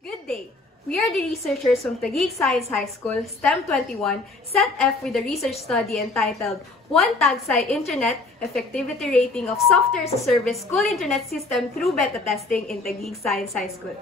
Good day! We are the researchers from Taguig Science High School, STEM 21, Set F with a research study entitled One Tagsci Intranet Effectivity Rating of Software as a Service School Intranet System through Beta Testing in Taguig Science High School.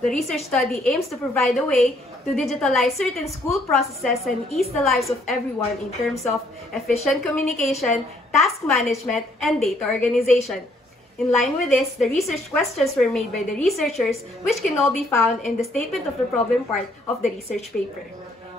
The research study aims to provide a way to digitalize certain school processes and ease the lives of everyone in terms of efficient communication, task management, and data organization. In line with this, the research questions were made by the researchers, which can all be found in the statement of the problem part of the research paper.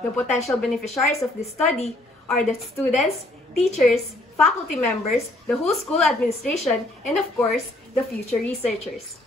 The potential beneficiaries of this study are the students, teachers, faculty members, the whole school administration, and of course, the future researchers.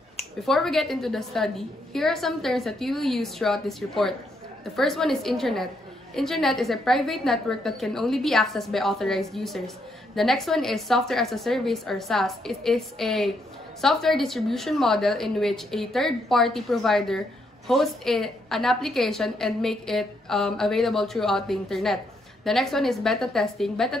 Before we get into the study, here are some terms that we will use throughout this report. The first one is Intranet. Intranet is a private network that can only be accessed by authorized users. The next one is Software as a Service or SaaS. It is a software distribution model in which a third-party provider hosts a, an application and make it um, available throughout the internet. The next one is beta testing. Beta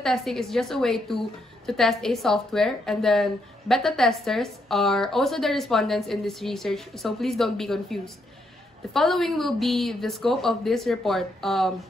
testing is just a way to to test a software and then beta testers are also the respondents in this research so please don't be confused. The following will be the scope of this report. Um,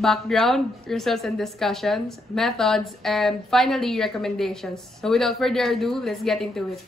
background, results and discussions, methods, and finally recommendations. So without further ado, let's get into it.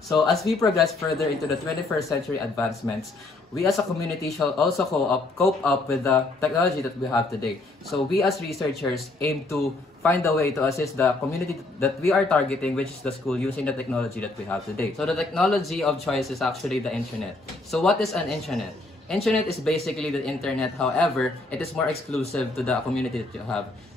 So as we progress further into the 21st century advancements, we as a community shall also co-op, cope up with the technology that we have today. So we as researchers aim to find a way to assist the community that we are targeting, which is the school, using the technology that we have today. So the technology of choice is actually the intranet. So what is an intranet? Intranet is basically the internet, however, it is more exclusive to the community that you have.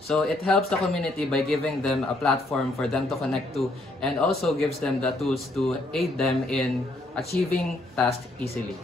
So it helps the community by giving them a platform for them to connect to and also gives them the tools to aid them in achieving tasks easily.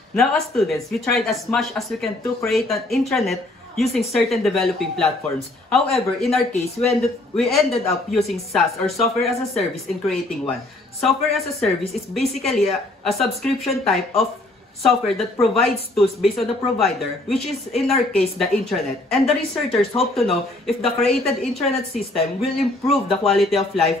Now as students, we tried as much as we can to create an intranet using certain developing platforms. However, in our case, we ended, we ended up using SaaS or Software as a Service in creating one. Software as a Service is basically a, a subscription type of software that provides tools based on the provider, which is in our case the intranet. And the researchers hope to know if the created intranet system will improve the quality of life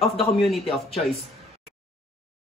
of the community of choice.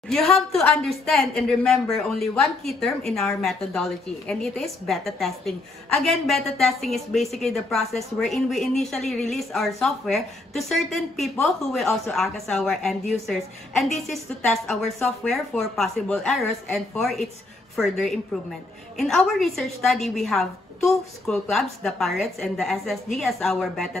You have to understand and remember only one key term in our methodology, and it is beta testing. Again, beta testing is basically the process wherein we initially release our software to certain people who will also act as our end users. And this is to test our software for possible errors and for its further improvement. In our research study, we have two school clubs, the Pirates and the SSG as our beta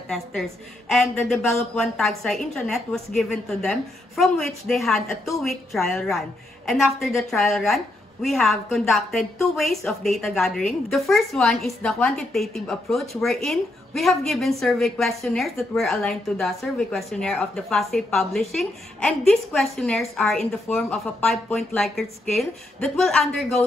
testers. And the Develop One Tagsay intranet was given to them from which they had a two-week trial run. And after the trial run, we have conducted two ways of data gathering. The first one is the quantitative approach wherein we have given survey questionnaires that were aligned to the survey questionnaire of the FASE Publishing and these questionnaires are in the form of a 5-point Likert scale that will undergo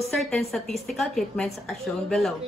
certain statistical treatments as shown below.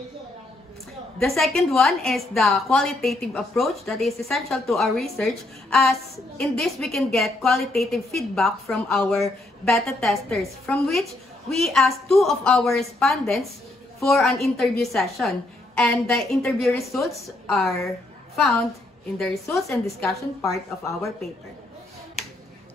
The second one is the qualitative approach that is essential to our research as in this we can get qualitative feedback from our beta testers from which we asked two of our respondents for an interview session. And the interview results are found in the results and discussion part of our paper.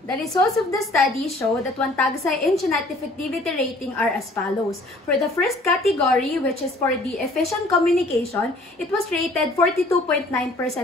The results of the study show that one Tagsay internet effectivity rating are as follows. For the first category, which is for the efficient communication, it was rated 42.9%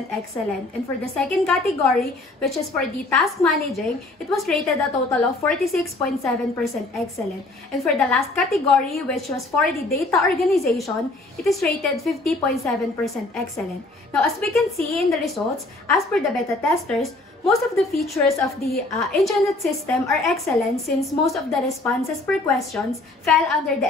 excellent. And for the second category, which is for the task managing, it was rated a total of 46.7% excellent. And for the last category, which was for the data organization, it is rated 50.7% excellent. Now, as we can see in the results, as per the beta testers, most of the features of the uh, intranet system are excellent since most of the responses per questions fell under the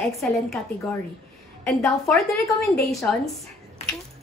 excellent category. And now for the recommendations.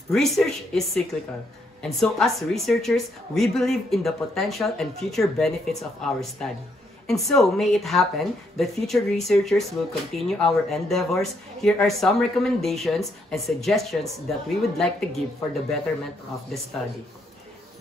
Research is cyclical. And so as researchers, we believe in the potential and future benefits of our study. And so, may it happen that future researchers will continue our endeavors. Here are some recommendations and suggestions that we would like to give for the betterment of the study.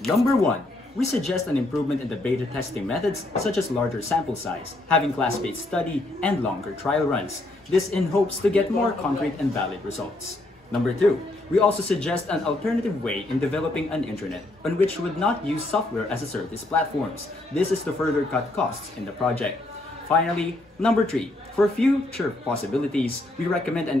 Number one, we suggest an improvement in the beta testing methods such as larger sample size, having class-based study, and longer trial runs. This in hopes to get more concrete and valid results. Number two, we also suggest an alternative way in developing an intranet on which would not use software as a service platforms. This is to further cut costs in the project. Finally, number three, for future possibilities, we recommend an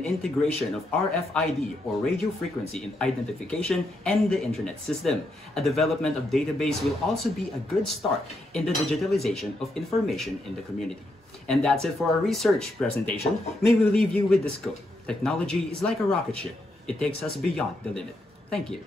integration of RFID or radio frequency identification and the intranet system. A development of database will also be a good start in the digitalization of information in the community. And that's it for our research presentation. May we leave you with this quote. Technology is like a rocket ship. It takes us beyond the limit. Thank you.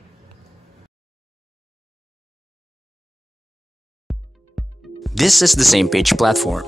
This is the SamePage platform.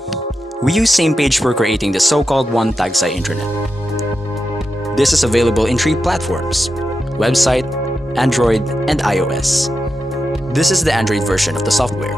We use SamePage for creating the so-called One Tagsci Intranet. This is available in three platforms, website, Android, and iOS. This is the Android version of the software.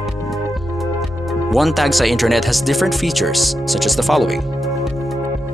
One Tagsci Intranet has different features, such as the following.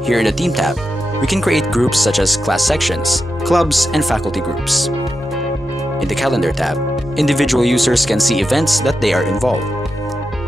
Here in the Team tab, we can create groups such as class sections, clubs, and faculty groups. In the Calendar tab, individual users can see events that they are involved.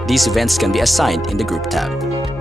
These events can be assigned in the Group tab.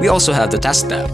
We also have the Task tab.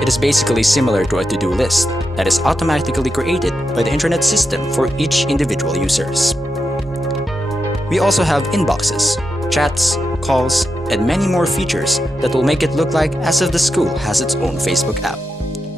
It is basically similar to a to-do list that is automatically created by the intranet system for each individual users. We also have inboxes, chats, calls, and many more features that will make it look like as if the school has its own Facebook app.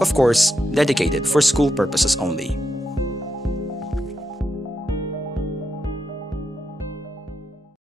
Of course, dedicated for school purposes only.